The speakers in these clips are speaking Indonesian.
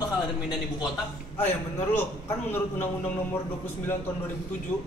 bakal ada pemindahan ibu kota Ah yang bener loh, kan menurut Undang-Undang Nomor 29 Tahun 2007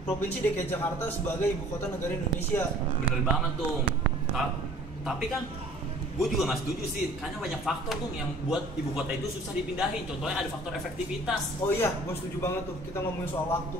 Provinsi DKI Jakarta sebagai ibu kota negara Indonesia. bener banget tuh Ta- tapi kan gue juga nggak setuju sih karena banyak faktor tuh yang buat ibu kota itu susah dipindahin contohnya ada faktor efektivitas Oh iya, gue setuju banget tuh. Kita ngomongin soal waktu.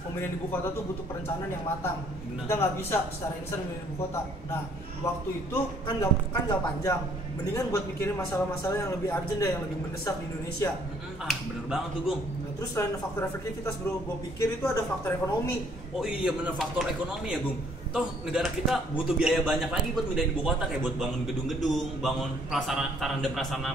Pemindahan ibu kota tuh butuh perencanaan yang matang. Benar. Kita nggak bisa secara instan pemindahan ibu kota. Nah, waktu itu kan nggak kan nggak panjang. Mendingan buat mikirin masalah-masalah yang lebih urgent deh, yang lebih mendesak di Indonesia. Ah bener banget tuh gung Nah, terus selain faktor efektivitas bro, gue pikir itu ada faktor ekonomi. oh iya bener faktor ekonomi ya gung toh negara kita butuh biaya banyak lagi buat pindahin ibu kota kayak buat bangun gedung-gedung bangun prasarana sarana dan prasarana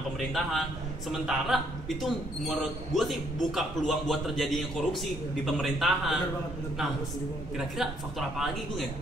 pemerintahan sementara itu menurut gue sih buka peluang buat terjadinya korupsi di pemerintahan Bener banget, bener nah kira-kira faktor apa lagi gung ya?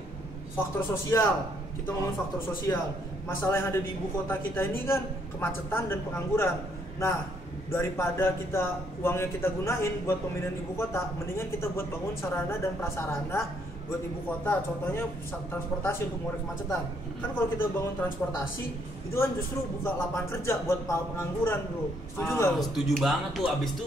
Faktor sosial. Kita ngomongin faktor sosial. Masalah yang ada di ibu kota kita ini kan kemacetan dan pengangguran. Nah daripada kita uang yang kita gunain buat pemindahan ibu kota mendingan kita buat bangun sarana dan prasarana buat ibu kota. Contohnya transportasi untuk mengurangi kemacetan. Kan kalau kita bangun transportasi itu kan justru buka lapangan kerja buat para pengangguran bro. Setuju nggak Ah, lo? setuju banget tuh. Abis itu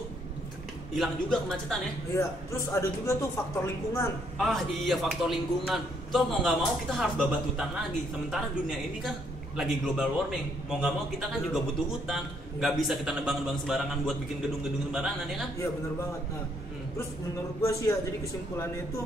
hilang juga kemacetan ya iya terus ada juga tuh faktor lingkungan ah iya faktor lingkungan toh mau nggak mau kita harus babat hutan lagi sementara dunia ini kan lagi global warming mau nggak mau kita kan juga butuh hutan nggak bisa kita nebang-nebang sembarangan buat bikin gedung-gedung sembarangan ya kan Iya bener banget. Nah, Hmm. terus menurut gue sih ya, jadi kesimpulannya itu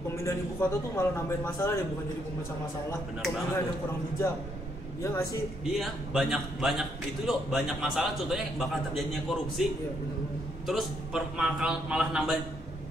pemindahan ibu kota tuh malah nambahin masalah deh, bukan jadi pemecah masalah. Bener pemindahan banget yang tuh. kurang bijak. Iya nggak sih? iya banyak banyak itu loh banyak masalah contohnya bakal terjadinya korupsi Iya bener. Terus per- malah malah nambah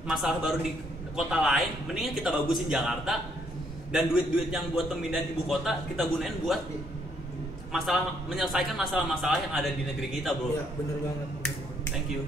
masalah baru di kota lain mendingan kita bagusin Jakarta dan duit-duit yang buat pemindahan ibu kota kita gunain buat masalah menyelesaikan masalah-masalah yang ada di negeri kita bro Iya bener banget. Thank you